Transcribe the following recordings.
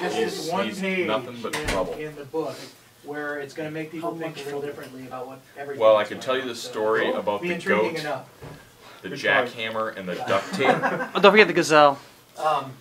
Just this one he's page nothing but in, trouble. in the book where it's gonna make people think a little differently about what everything. Well, I is can going tell you on. the So story it'll about be the intriguing goat. enough. the Good jackhammer and the duct tape. Oh, don't forget the gazelle. Um,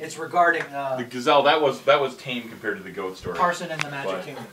it's regarding, the uh, gazelle that was that was tame compared to the goat story. Carson and the Magic But- Kingdom.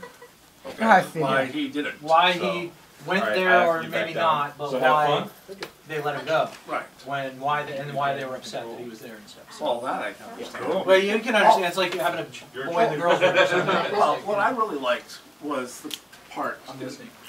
I see. Why he didn't. Why so- he went Alright, I there have to or get back maybe down. not, but So have why fun. They let him go. Right. When, why, they- and why they were upset that he was there and stuff. So- Well, that I can understand. Well, you can understand, it's like having a Your boy and a girl's room or something. Well, like, what I really liked was the part I'm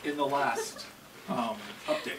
in the last um, update.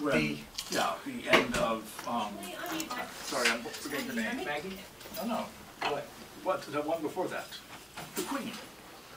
When, The, yeah, the end of, um, sorry, I'm forgetting your name. Maggie? No, no, What? what, the one before that? The Queen.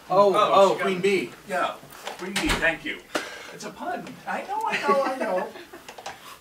Oh, Oh, oh, Queen Bee. Yeah, Queen Bee, thank you. It's a pun. I know, I know, I know.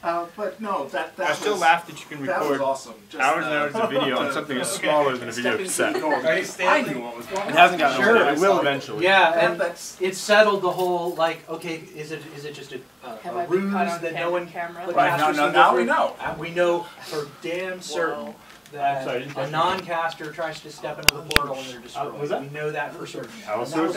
Uh, but no, that, that I still was, laugh that you can that was record awesome. Just, hours and uh, hours of video on something as the- smaller than a video stepping cassette. into the I knew what was going on. It hasn't gotten Sure. over. It will eventually. Yeah, That- and that's, it settled the whole, like, okay, is it, is it just a, a- Have a I been ruse that no one camera? put right, now, casters now, we know. Uh, we know for damn certain Whoa. That sorry, a non-caster tries to step into the portal and they're destroyed. Uh, was that? We know that for certain. Alice That was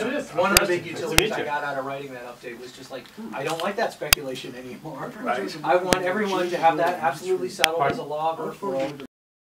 Susan. One of the big utilities I got out of writing that update was just like, I don't like that speculation anymore. Right. I want everyone to have that absolutely settled as a law for all